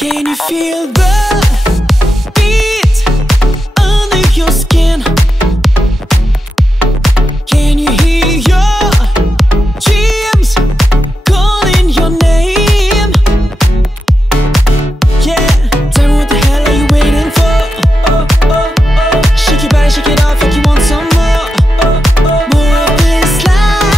Can you feel the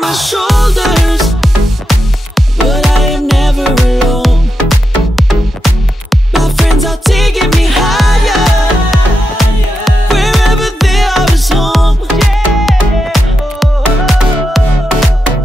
my shoulders, but I am never alone. My friends are taking me higher. Wherever they are is home.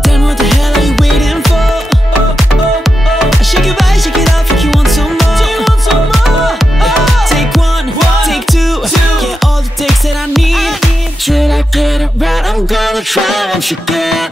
Then what the hell are you waiting for? Shake body, shake it off you want some more. Take one, take two, get all the takes that I need. Should I get it right? I'm gonna try once again.